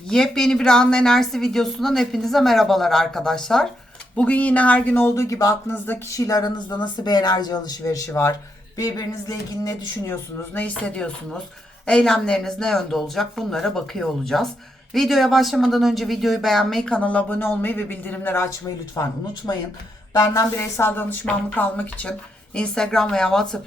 Yepyeni bir anın enerjisi videosundan hepinize merhabalar arkadaşlar. Bugün yine her gün olduğu gibi aklınızda kişiyle aranızda nasıl bir enerji alışverişi var? Birbirinizle ilgili ne düşünüyorsunuz, ne hissediyorsunuz? Eylemleriniz ne yönde olacak? Bunlara bakıyor olacağız. Videoya başlamadan önce videoyu beğenmeyi, kanala abone olmayı ve bildirimleri açmayı lütfen unutmayın. Benden bireysel danışmanlık almak için Instagram veya WhatsApp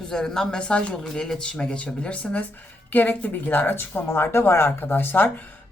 üzerinden mesaj yoluyla iletişime geçebilirsiniz. Gerekli bilgiler açıklamalarda var arkadaşlar.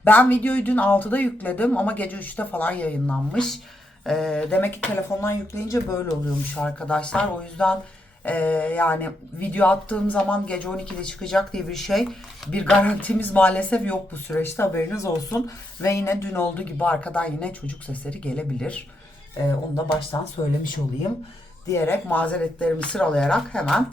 Ben videoyu dün 6'da yükledim ama gece 3'te falan yayınlanmış. Ee, demek ki telefondan yükleyince böyle oluyormuş arkadaşlar. O yüzden e, yani video attığım zaman gece 12'de çıkacak diye bir şey bir garantimiz maalesef yok bu süreçte haberiniz olsun. Ve yine dün olduğu gibi arkadan yine çocuk sesleri gelebilir. Ee, onu da baştan söylemiş olayım diyerek mazeretlerimi sıralayarak hemen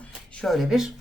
şöyle bir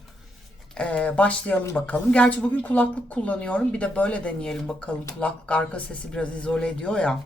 ee, başlayalım bakalım. Gerçi bugün kulaklık kullanıyorum. Bir de böyle deneyelim bakalım. Kulaklık arka sesi biraz izole ediyor ya.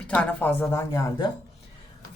Bir tane fazladan geldi.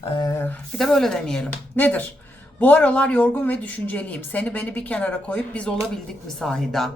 Ee, bir de böyle deneyelim. Nedir? Bu aralar yorgun ve düşünceliyim. Seni beni bir kenara koyup biz olabildik mi sahiden?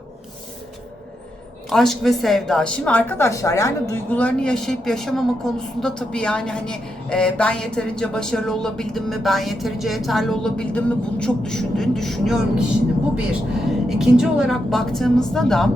Aşk ve sevda. Şimdi arkadaşlar yani duygularını yaşayıp yaşamama konusunda tabii yani hani e, ben yeterince başarılı olabildim mi, ben yeterince yeterli olabildim mi bunu çok düşündüğünü düşünüyorum kişinin. Bu bir. İkinci olarak baktığımızda da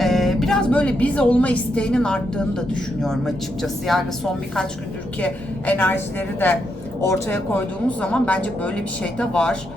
e, biraz böyle biz olma isteğinin arttığını da düşünüyorum açıkçası. Yani son birkaç gündür ki enerjileri de ortaya koyduğumuz zaman bence böyle bir şey de var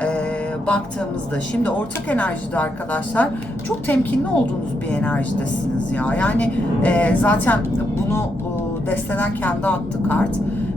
e, baktığımızda şimdi ortak enerjide arkadaşlar çok temkinli olduğunuz bir enerjidesiniz ya. Yani e, zaten bunu bu desteden kendi attı kart.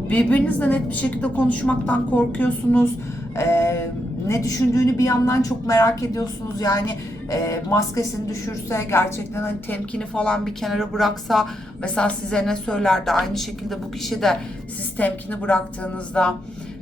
Birbirinizle net bir şekilde konuşmaktan korkuyorsunuz. E, ne düşündüğünü bir yandan çok merak ediyorsunuz. Yani e, maskesini düşürse gerçekten hani temkini falan bir kenara bıraksa mesela size ne söylerdi aynı şekilde bu kişi de siz temkini bıraktığınızda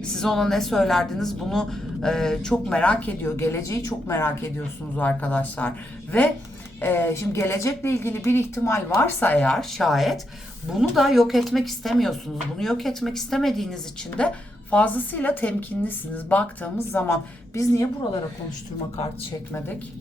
siz ona ne söylerdiniz bunu e, çok merak ediyor. Geleceği çok merak ediyorsunuz arkadaşlar. Ve e, şimdi gelecekle ilgili bir ihtimal varsa eğer şayet bunu da yok etmek istemiyorsunuz. Bunu yok etmek istemediğiniz için de fazlasıyla temkinlisiniz. Baktığımız zaman biz niye buralara konuşturma kartı çekmedik?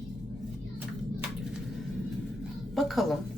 Bakalım.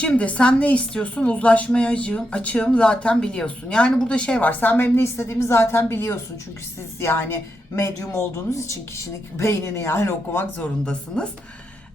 Şimdi sen ne istiyorsun? Uzlaşmaya açığım, açığım zaten biliyorsun. Yani burada şey var. Sen benim ne istediğimi zaten biliyorsun. Çünkü siz yani medyum olduğunuz için kişinin beynini yani okumak zorundasınız.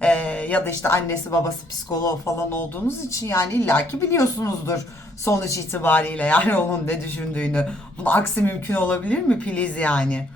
Ee, ya da işte annesi babası psikolog falan olduğunuz için yani illaki biliyorsunuzdur sonuç itibariyle yani onun ne düşündüğünü. Bunun aksi mümkün olabilir mi? Please yani.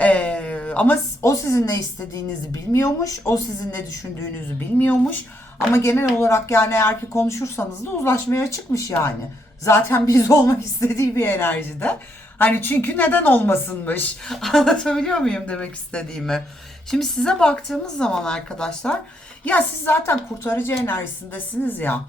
Ee, ama o sizin ne istediğinizi bilmiyormuş. O sizin ne düşündüğünüzü bilmiyormuş. Ama genel olarak yani eğer ki konuşursanız da uzlaşmaya çıkmış yani. Zaten biz olmak istediği bir enerjide. Hani çünkü neden olmasınmış. Anlatabiliyor muyum demek istediğimi? Şimdi size baktığımız zaman arkadaşlar ya siz zaten kurtarıcı enerjisindesiniz ya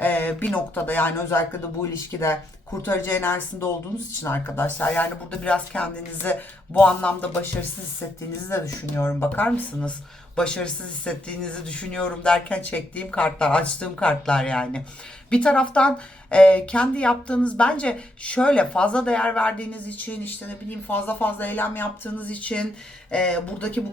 e, bir noktada yani özellikle de bu ilişkide kurtarıcı enerjisinde olduğunuz için arkadaşlar yani burada biraz kendinizi bu anlamda başarısız hissettiğinizi de düşünüyorum bakar mısınız? Başarısız hissettiğinizi düşünüyorum derken çektiğim kartlar açtığım kartlar yani. Bir taraftan e, kendi yaptığınız bence şöyle fazla değer verdiğiniz için işte ne bileyim fazla fazla eylem yaptığınız için e, buradaki bu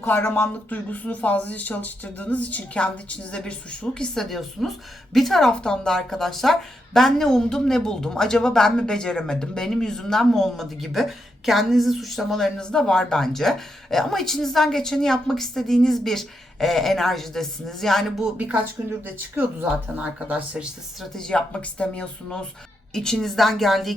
kahramanlık duygusunu fazlaca çalıştırdığınız için kendi içinizde bir suçluluk hissediyorsunuz. Bir taraftan da arkadaşlar ben ne umdum ne buldum acaba ben mi beceremedim benim yüzümden mi olmadı gibi kendinizi suçlamalarınız da var bence. E, ama içinizden geçeni yapmak istediğiniz bir e, enerjidesiniz. Yani bu birkaç gündür de çıkıyordu zaten arkadaşlar. İşte strateji yapmak istemiyorsunuz. İçinizden geldiği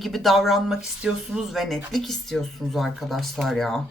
gibi davranmak istiyorsunuz ve netlik istiyorsunuz arkadaşlar ya.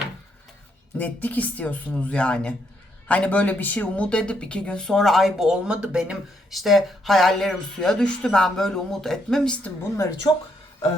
Netlik istiyorsunuz yani. Hani böyle bir şey umut edip iki gün sonra ay bu olmadı benim işte hayallerim suya düştü ben böyle umut etmemiştim. Bunları çok e,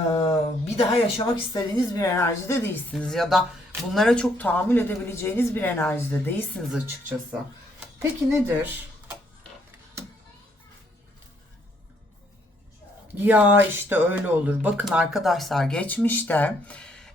bir daha yaşamak istediğiniz bir enerjide değilsiniz ya da bunlara çok tahammül edebileceğiniz bir enerjide değilsiniz açıkçası. Peki nedir? Ya işte öyle olur. Bakın arkadaşlar geçmişte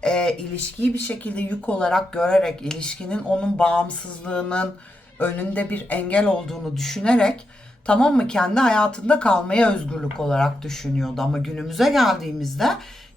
e, ilişkiyi bir şekilde yük olarak görerek ilişkinin onun bağımsızlığının önünde bir engel olduğunu düşünerek tamam mı kendi hayatında kalmaya özgürlük olarak düşünüyordu ama günümüze geldiğimizde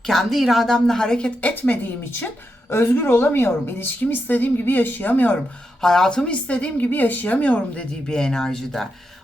kendi irademle hareket etmediğim için özgür olamıyorum. İlişkimi istediğim gibi yaşayamıyorum. Hayatımı istediğim gibi yaşayamıyorum dediği bir enerjide.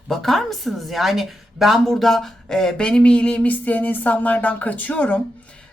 Bakar mısınız? Yani ben burada e, benim iyiliğimi isteyen insanlardan kaçıyorum.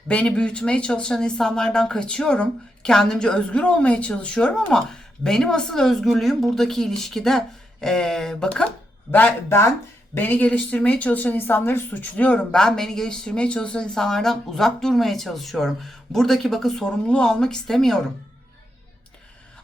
Beni büyütmeye çalışan insanlardan kaçıyorum. Kendimce özgür olmaya çalışıyorum ama benim asıl özgürlüğüm buradaki ilişkide. E, bakın ben, ben beni geliştirmeye çalışan insanları suçluyorum. Ben beni geliştirmeye çalışan insanlardan uzak durmaya çalışıyorum. Buradaki bakın sorumluluğu almak istemiyorum.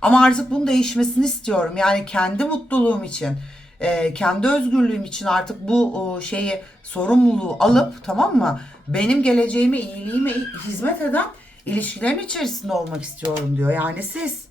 Ama artık bunun değişmesini istiyorum. Yani kendi mutluluğum için, e, kendi özgürlüğüm için artık bu şeyi sorumluluğu alıp tamam mı? Benim geleceğime, iyiliğime hizmet eden ilişkilerin içerisinde olmak istiyorum diyor. Yani siz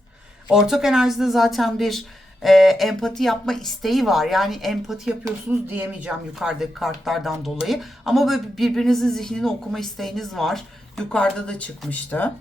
ortak enerjide zaten bir e, empati yapma isteği var. Yani empati yapıyorsunuz diyemeyeceğim yukarıdaki kartlardan dolayı. Ama böyle birbirinizin zihnini okuma isteğiniz var. Yukarıda da çıkmıştı.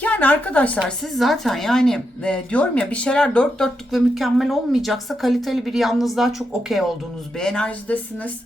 Yani arkadaşlar siz zaten yani e, diyorum ya bir şeyler dört dörtlük ve mükemmel olmayacaksa kaliteli bir yalnızlığa çok okey olduğunuz bir enerjidesiniz.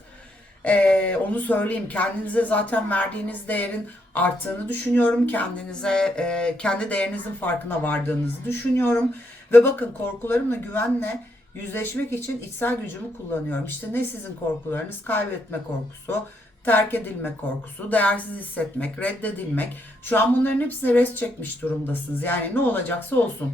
E, onu söyleyeyim kendinize zaten verdiğiniz değerin arttığını düşünüyorum. Kendinize e, kendi değerinizin farkına vardığınızı düşünüyorum. Ve bakın korkularımla güvenle yüzleşmek için içsel gücümü kullanıyorum. İşte ne sizin korkularınız? Kaybetme korkusu, terk edilme korkusu, değersiz hissetmek, reddedilmek. Şu an bunların hepsine res çekmiş durumdasınız. Yani ne olacaksa olsun.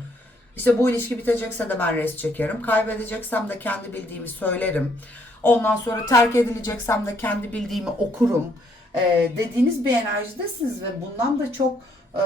İşte bu ilişki bitecekse de ben res çekerim. Kaybedeceksem de kendi bildiğimi söylerim. Ondan sonra terk edileceksem de kendi bildiğimi okurum. Ee, dediğiniz bir enerjidesiniz ve bundan da çok e,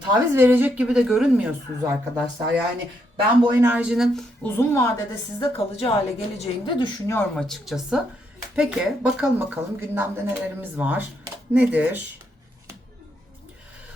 taviz verecek gibi de görünmüyorsunuz arkadaşlar. Yani ben bu enerjinin uzun vadede sizde kalıcı hale geleceğini de düşünüyorum açıkçası. Peki bakalım bakalım gündemde nelerimiz var. Nedir?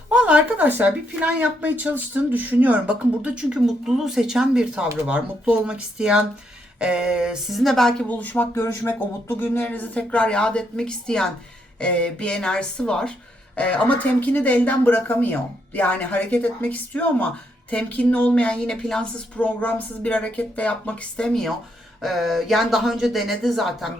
Valla arkadaşlar bir plan yapmaya çalıştığını düşünüyorum. Bakın burada çünkü mutluluğu seçen bir tavrı var. Mutlu olmak isteyen, e, sizinle belki buluşmak, görüşmek, o mutlu günlerinizi tekrar yad etmek isteyen e, bir enerjisi var. E, ama temkini de elden bırakamıyor. Yani hareket etmek istiyor ama temkinli olmayan yine plansız, programsız bir hareket de yapmak istemiyor. E, yani daha önce denedi zaten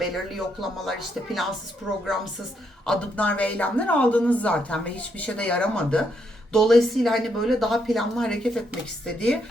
belirli yoklamalar işte plansız, programsız adımlar ve eylemler aldınız zaten ve hiçbir şey de yaramadı. Dolayısıyla hani böyle daha planlı hareket etmek istediği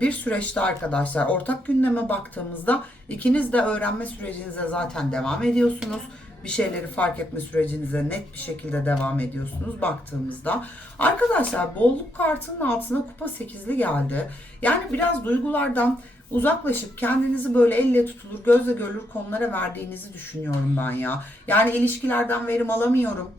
bir süreçte arkadaşlar. Ortak gündeme baktığımızda ikiniz de öğrenme sürecinize zaten devam ediyorsunuz. Bir şeyleri fark etme sürecinize net bir şekilde devam ediyorsunuz baktığımızda. Arkadaşlar bolluk kartının altına kupa 8'li geldi. Yani biraz duygulardan uzaklaşıp kendinizi böyle elle tutulur, gözle görülür konulara verdiğinizi düşünüyorum ben ya. Yani ilişkilerden verim alamıyorum.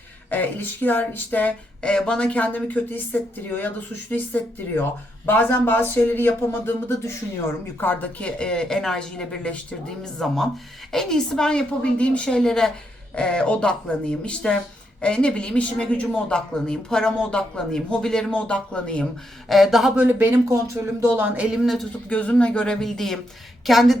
E, ilişkiler işte e, bana kendimi kötü hissettiriyor ya da suçlu hissettiriyor. Bazen bazı şeyleri yapamadığımı da düşünüyorum yukarıdaki e, enerjiyle birleştirdiğimiz zaman. En iyisi ben yapabildiğim şeylere e, odaklanayım. İşte e, ne bileyim işime gücüme odaklanayım, parama odaklanayım, hobilerime odaklanayım. E, daha böyle benim kontrolümde olan, elimle tutup gözümle görebildiğim, kendi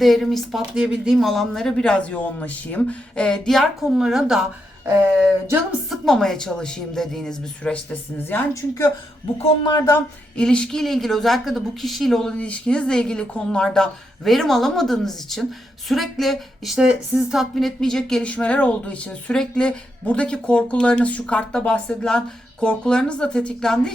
değerimi ispatlayabildiğim alanlara biraz yoğunlaşayım. E, diğer konulara da e, canımı sıkmamaya çalışayım dediğiniz bir süreçtesiniz. Yani çünkü bu konulardan ilişkiyle ilgili özellikle de bu kişiyle olan ilişkinizle ilgili konulardan verim alamadığınız için sürekli işte sizi tatmin etmeyecek gelişmeler olduğu için sürekli buradaki korkularınız şu kartta bahsedilen korkularınız da tetiklendiği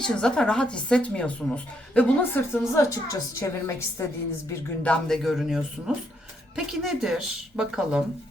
için zaten rahat hissetmiyorsunuz. Ve buna sırtınızı açıkçası çevirmek istediğiniz bir gündemde görünüyorsunuz. Peki nedir? Bakalım.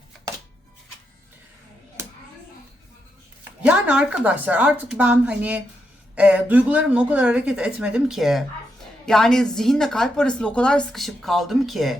Yani arkadaşlar artık ben hani e, duygularımla o kadar hareket etmedim ki. Yani zihinle kalp arasında o kadar sıkışıp kaldım ki.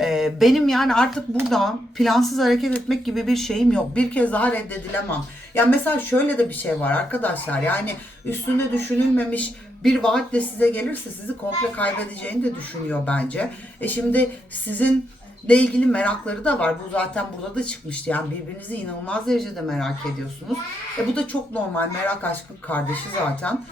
e, benim yani artık burada plansız hareket etmek gibi bir şeyim yok. Bir kez daha reddedilemem. Yani mesela şöyle de bir şey var arkadaşlar. Yani üstünde düşünülmemiş bir vaatle size gelirse sizi komple kaybedeceğini de düşünüyor bence. E şimdi sizin ile ilgili merakları da var. Bu zaten burada da çıkmıştı. Yani birbirinizi inanılmaz derecede merak ediyorsunuz. E bu da çok normal. Merak aşkın kardeşi zaten.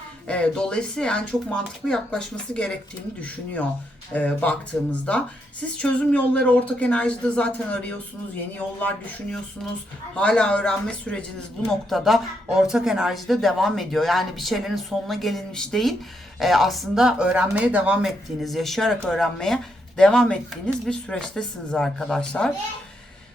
E, dolayısıyla yani çok mantıklı yaklaşması gerektiğini düşünüyor e, baktığımızda. Siz çözüm yolları ortak enerjide zaten arıyorsunuz. Yeni yollar düşünüyorsunuz. Hala öğrenme süreciniz bu noktada ortak enerjide devam ediyor. Yani bir şeylerin sonuna gelinmiş değil. E, aslında öğrenmeye devam ettiğiniz, yaşayarak öğrenmeye devam ettiğiniz bir süreçtesiniz arkadaşlar.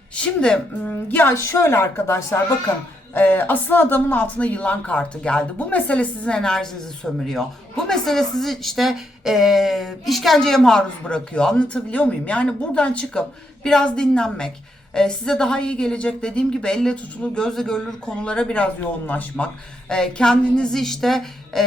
Şimdi ya şöyle arkadaşlar bakın Ee, aslan adamın altına yılan kartı geldi. Bu mesele sizin enerjinizi sömürüyor. Bu mesele sizi işte e, işkenceye maruz bırakıyor. Anlatabiliyor muyum? Yani buradan çıkıp biraz dinlenmek, e, size daha iyi gelecek dediğim gibi elle tutulur, gözle görülür konulara biraz yoğunlaşmak, e, kendinizi işte e,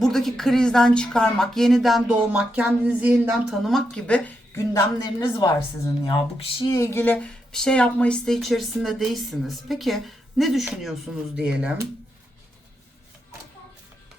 buradaki krizden çıkarmak, yeniden doğmak, kendinizi yeniden tanımak gibi gündemleriniz var sizin ya. Bu kişiyle ilgili bir şey yapma isteği içerisinde değilsiniz. Peki ne düşünüyorsunuz diyelim?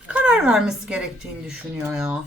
Karar vermesi gerektiğini düşünüyor ya.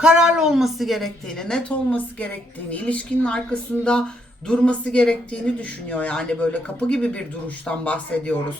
Kararlı olması gerektiğini, net olması gerektiğini, ilişkinin arkasında durması gerektiğini düşünüyor. Yani böyle kapı gibi bir duruştan bahsediyoruz.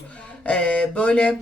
Ee, böyle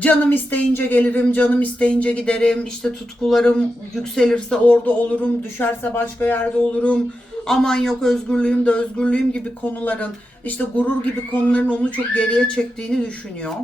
canım isteyince gelirim, canım isteyince giderim, işte tutkularım yükselirse orada olurum, düşerse başka yerde olurum. Aman yok özgürlüğüm de özgürlüğüm gibi konuların, işte gurur gibi konuların onu çok geriye çektiğini düşünüyor.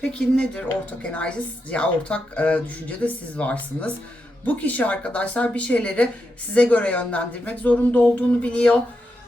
Peki nedir ortak enerji? Ya ortak e, düşüncede siz varsınız. Bu kişi arkadaşlar bir şeyleri size göre yönlendirmek zorunda olduğunu biliyor.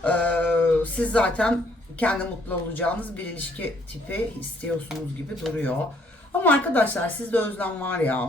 Ee, siz zaten kendi mutlu olacağınız bir ilişki tipi istiyorsunuz gibi duruyor. Ama arkadaşlar sizde özlem var ya.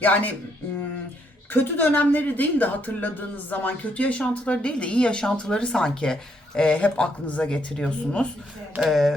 Yani hmm, kötü dönemleri değil de hatırladığınız zaman kötü yaşantıları değil de iyi yaşantıları sanki e, hep aklınıza getiriyorsunuz. Ee,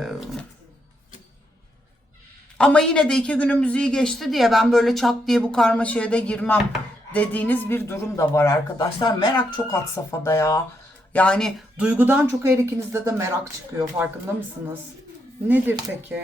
ama yine de iki günümüz iyi geçti diye ben böyle çat diye bu karmaşaya da girmem dediğiniz bir durum da var arkadaşlar. Merak çok had safhada ya. Yani duygudan çok her ikinizde de merak çıkıyor farkında mısınız? Nedir peki?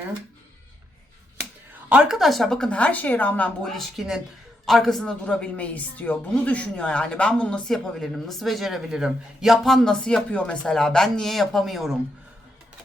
Arkadaşlar bakın her şeye rağmen bu ilişkinin arkasında durabilmeyi istiyor. Bunu düşünüyor yani. Ben bunu nasıl yapabilirim? Nasıl becerebilirim? Yapan nasıl yapıyor mesela? Ben niye yapamıyorum?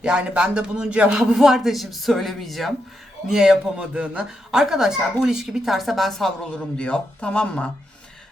Yani bende bunun cevabı var da şimdi söylemeyeceğim. Niye yapamadığını. Arkadaşlar bu ilişki biterse ben savrulurum diyor. Tamam mı?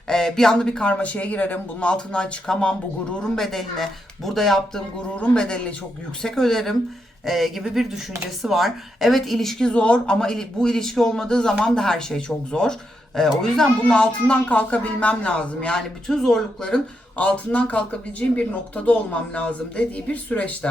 Ee, bir anda bir karmaşaya girerim. Bunun altından çıkamam. Bu gururun bedelini, burada yaptığım gururun bedelini çok yüksek öderim e, gibi bir düşüncesi var. Evet ilişki zor ama ili- bu ilişki olmadığı zaman da her şey çok zor. E, o yüzden bunun altından kalkabilmem lazım. Yani bütün zorlukların altından kalkabileceğim bir noktada olmam lazım dediği bir süreçte.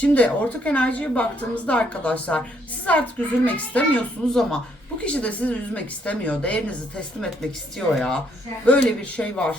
Şimdi ortak enerjiye baktığımızda arkadaşlar siz artık üzülmek istemiyorsunuz ama bu kişi de sizi üzmek istemiyor. Değerinizi teslim etmek istiyor ya. Böyle bir şey var.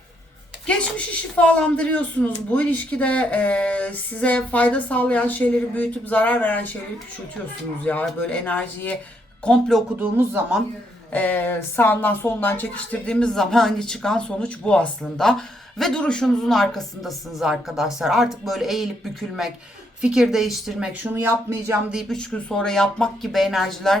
Geçmişi şifalandırıyorsunuz. Bu ilişkide e, size fayda sağlayan şeyleri büyütüp zarar veren şeyleri küçültüyorsunuz ya. Böyle enerjiyi komple okuduğumuz zaman e, sağından solundan çekiştirdiğimiz zaman çıkan sonuç bu aslında. Ve duruşunuzun arkasındasınız arkadaşlar. Artık böyle eğilip bükülmek, fikir değiştirmek, şunu yapmayacağım deyip 3 gün sonra yapmak gibi enerjiler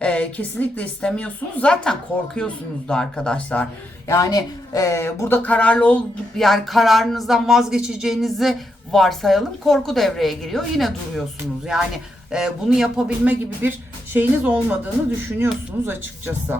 e, kesinlikle istemiyorsunuz. Zaten korkuyorsunuz da arkadaşlar. Yani e, burada kararlı ol, yani kararınızdan vazgeçeceğinizi varsayalım. Korku devreye giriyor. Yine duruyorsunuz. Yani e, bunu yapabilme gibi bir şeyiniz olmadığını düşünüyorsunuz açıkçası.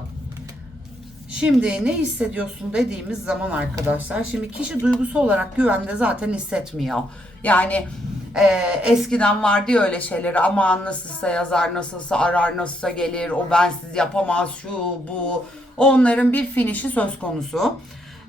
Şimdi ne hissediyorsun dediğimiz zaman arkadaşlar şimdi kişi duygusu olarak güvende zaten hissetmiyor. Yani e, eskiden vardı ya öyle şeyleri aman nasılsa yazar nasılsa arar nasılsa gelir o bensiz yapamaz şu bu onların bir finişi söz konusu.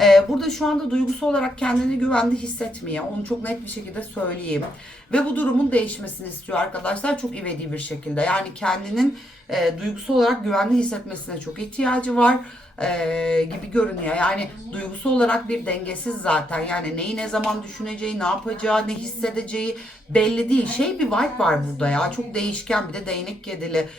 E, burada şu anda duygusu olarak kendini güvende hissetmiyor. Onu çok net bir şekilde söyleyeyim. Ve bu durumun değişmesini istiyor arkadaşlar çok ivedi bir şekilde. Yani kendinin e, duygusal olarak güvende hissetmesine çok ihtiyacı var e, gibi görünüyor. Yani duygusu olarak bir dengesiz zaten. Yani neyi ne zaman düşüneceği, ne yapacağı, ne hissedeceği belli değil. Şey bir vibe var burada ya. Çok değişken bir de değnek kedili.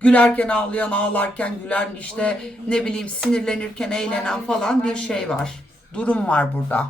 Gülerken ağlayan, ağlarken gülen işte ne bileyim sinirlenirken eğlenen falan bir şey var. Durum var burada.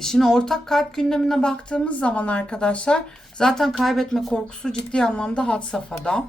Şimdi ortak kalp gündemine baktığımız zaman arkadaşlar zaten kaybetme korkusu ciddi anlamda had safhada.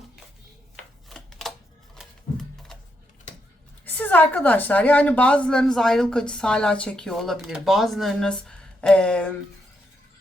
Siz arkadaşlar yani bazılarınız ayrılık acısı hala çekiyor olabilir. Bazılarınız e,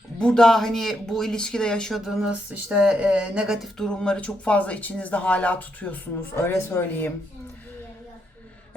burada hani bu ilişkide yaşadığınız işte e, negatif durumları çok fazla içinizde hala tutuyorsunuz. Öyle söyleyeyim.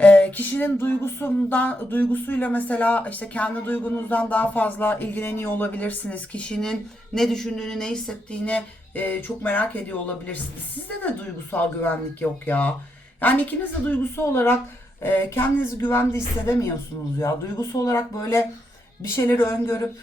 E, kişinin duygusundan duygusuyla mesela işte kendi duygunuzdan daha fazla ilgileniyor olabilirsiniz. Kişinin ne düşündüğünü, ne hissettiğini e, çok merak ediyor olabilirsiniz. Sizde de duygusal güvenlik yok ya. Yani ikiniz de duygusu olarak e, kendinizi güvende hissedemiyorsunuz ya. Duygusu olarak böyle bir şeyleri öngörüp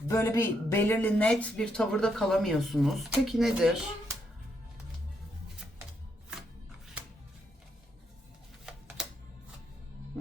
böyle bir belirli net bir tavırda kalamıyorsunuz. Peki nedir?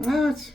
Evet.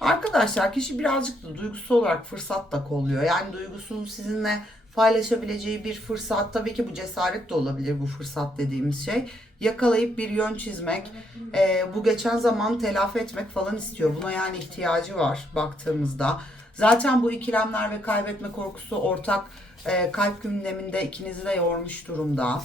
Arkadaşlar kişi birazcık da duygusal olarak fırsat da kolluyor. Yani duygusunu sizinle paylaşabileceği bir fırsat. Tabii ki bu cesaret de olabilir bu fırsat dediğimiz şey. Yakalayıp bir yön çizmek, e, bu geçen zaman telafi etmek falan istiyor. Buna yani ihtiyacı var baktığımızda. Zaten bu ikilemler ve kaybetme korkusu ortak e, kalp gündeminde ikinizi de yormuş durumda.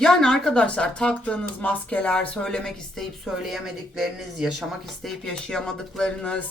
Yani arkadaşlar taktığınız maskeler, söylemek isteyip söyleyemedikleriniz, yaşamak isteyip yaşayamadıklarınız,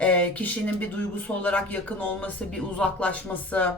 e, kişinin bir duygusu olarak yakın olması, bir uzaklaşması,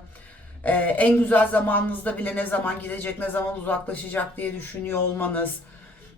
e, en güzel zamanınızda bile ne zaman gidecek, ne zaman uzaklaşacak diye düşünüyor olmanız,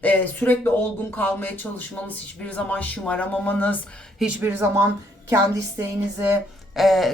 e, sürekli olgun kalmaya çalışmanız, hiçbir zaman şımaramamanız, hiçbir zaman kendi isteğinizi,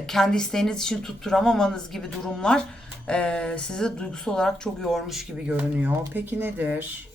kendi isteğiniz için tutturamamanız gibi durumlar e, sizi duygusal olarak çok yormuş gibi görünüyor. Peki nedir?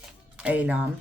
Eylem.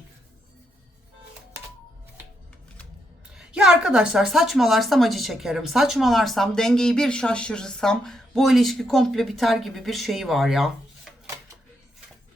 Ya arkadaşlar saçmalarsam acı çekerim. Saçmalarsam dengeyi bir şaşırırsam bu ilişki komple biter gibi bir şeyi var ya.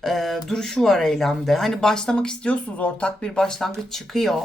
Ee, duruşu var eylemde. Hani başlamak istiyorsunuz ortak bir başlangıç çıkıyor.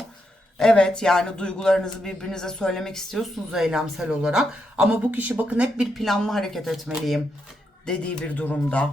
Evet yani duygularınızı birbirinize söylemek istiyorsunuz eylemsel olarak. Ama bu kişi bakın hep bir planlı hareket etmeliyim dediği bir durumda.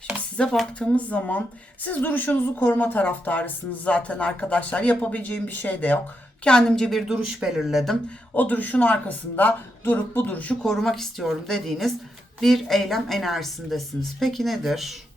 Şimdi size baktığımız zaman siz duruşunuzu koruma taraftarısınız zaten arkadaşlar. Yapabileceğim bir şey de yok. Kendimce bir duruş belirledim. O duruşun arkasında durup bu duruşu korumak istiyorum dediğiniz bir eylem enerjisindesiniz. Peki nedir?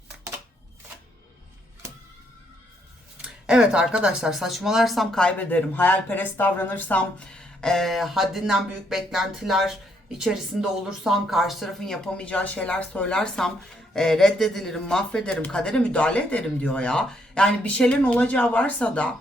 Evet arkadaşlar saçmalarsam kaybederim. Hayalperest davranırsam, e, haddinden büyük beklentiler içerisinde olursam, karşı tarafın yapamayacağı şeyler söylersem e, reddedilirim, mahvederim, kadere müdahale ederim diyor ya. Yani bir şeylerin olacağı varsa da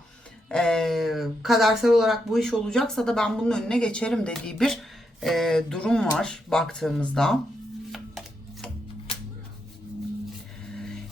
e, kadersel olarak bu iş olacaksa da ben bunun önüne geçerim dediği bir e, durum var baktığımızda.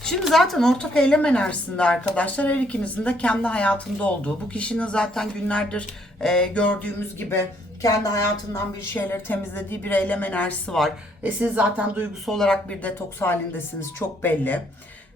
Şimdi zaten ortak eylem enerjisinde arkadaşlar her ikinizin de kendi hayatında olduğu, bu kişinin zaten günlerdir e, gördüğümüz gibi kendi hayatından bir şeyleri temizlediği bir eylem enerjisi var. Ve siz zaten duygusu olarak bir detoks halindesiniz çok belli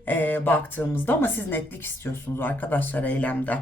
e, baktığımızda ama siz netlik istiyorsunuz arkadaşlar eylemde.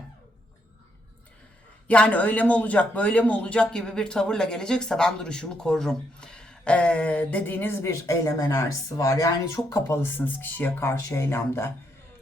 Yani öyle mi olacak böyle mi olacak gibi bir tavırla gelecekse ben duruşumu korurum. Ee, dediğiniz bir eylem enerjisi var. Yani çok kapalısınız kişiye karşı eylemde.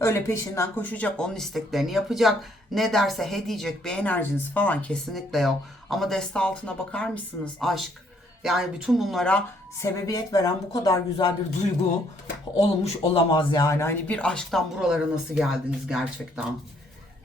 Öyle peşinden koşacak, onun isteklerini yapacak. Ne derse he diyecek bir enerjiniz falan kesinlikle yok. Ama deste altına bakar mısınız? Aşk. Yani bütün bunlara sebebiyet veren bu kadar güzel bir duygu olmuş olamaz yani. Hani bir aşktan buralara nasıl geldiniz gerçekten?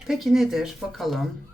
Peki nedir? Bakalım.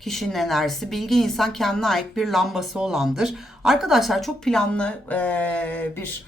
Kişinin enerjisi. Bilgi insan kendine ait bir lambası olandır. Arkadaşlar çok planlı e, bir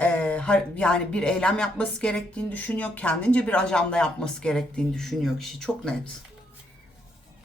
e, yani bir eylem yapması gerektiğini düşünüyor. Kendince bir ajanda yapması gerektiğini düşünüyor kişi. Çok net.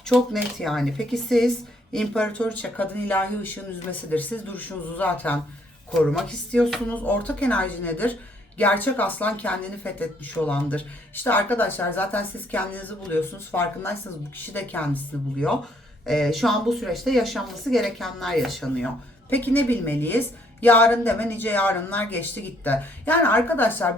Çok net yani. Peki siz imparatoriçe kadın ilahi ışığın üzmesidir. Siz duruşunuzu zaten korumak istiyorsunuz. Ortak enerji nedir? Gerçek aslan kendini fethetmiş olandır. İşte arkadaşlar zaten siz kendinizi buluyorsunuz. Farkındaysanız bu kişi de kendisini buluyor. Ee, şu an bu süreçte yaşanması gerekenler yaşanıyor. Peki ne bilmeliyiz? Yarın deme nice yarınlar geçti gitti. Yani arkadaşlar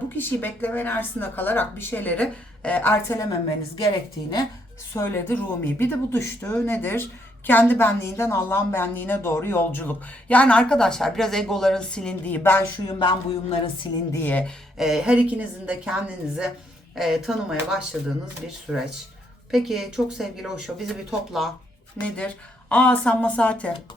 bu kişiyi bekleme enerjisinde kalarak bir şeyleri e, ertelememeniz gerektiğini söyledi Rumi. Bir de bu düştü nedir? Kendi benliğinden Allah'ın benliğine doğru yolculuk. Yani arkadaşlar biraz egoların silindiği, ben şuyum ben buyumların silindiği, e, her ikinizin de kendinizi e, tanımaya başladığınız bir süreç. Peki çok sevgili Oşo bizi bir topla. Nedir? Aa sanma saati.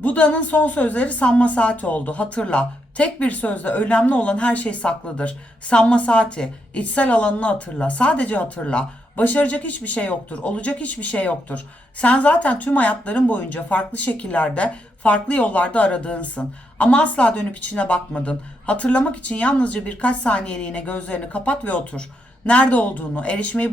Buda'nın son sözleri sanma saati oldu. Hatırla. Tek bir sözde önemli olan her şey saklıdır. Sanma saati. içsel alanını hatırla. Sadece hatırla. Başaracak hiçbir şey yoktur. Olacak hiçbir şey yoktur. Sen zaten tüm hayatların boyunca farklı şekillerde, farklı yollarda aradığınsın. Ama asla dönüp içine bakmadın. Hatırlamak için yalnızca birkaç saniyeliğine gözlerini kapat ve otur. Nerede olduğunu, erişmeyi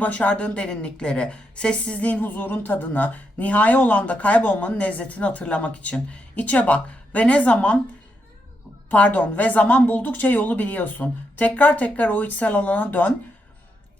başardığın derinlikleri, sessizliğin huzurun tadını, nihai olanda kaybolmanın lezzetini hatırlamak için. İçe bak ve ne zaman pardon ve zaman buldukça yolu biliyorsun. Tekrar tekrar o içsel alana dön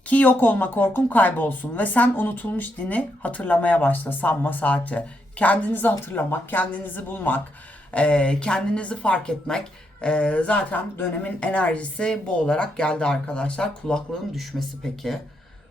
Ki yok olma korkun kaybolsun ve sen unutulmuş dini hatırlamaya başla sanma saati. Kendinizi hatırlamak, kendinizi bulmak, e, kendinizi fark etmek e, zaten dönemin enerjisi bu olarak geldi arkadaşlar. Kulaklığın düşmesi peki.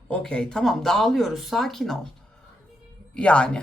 Okey tamam dağılıyoruz sakin ol. Yani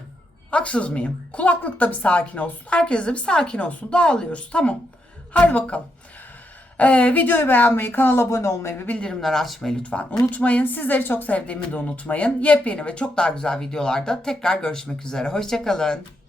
haksız mıyım? Kulaklık da bir sakin olsun. Herkes de bir sakin olsun. Dağılıyoruz tamam. Hadi bakalım. Ee, videoyu beğenmeyi, kanala abone olmayı ve bildirimleri açmayı lütfen unutmayın. Sizleri çok sevdiğimi de unutmayın. Yepyeni ve çok daha güzel videolarda tekrar görüşmek üzere. Hoşçakalın.